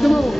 думал,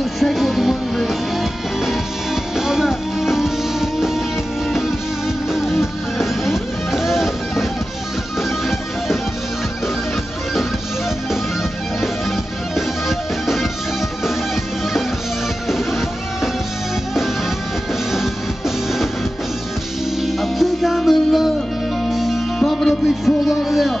Full on it out.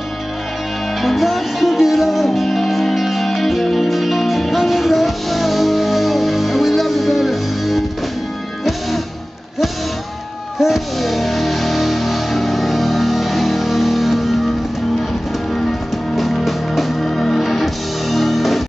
My lungs took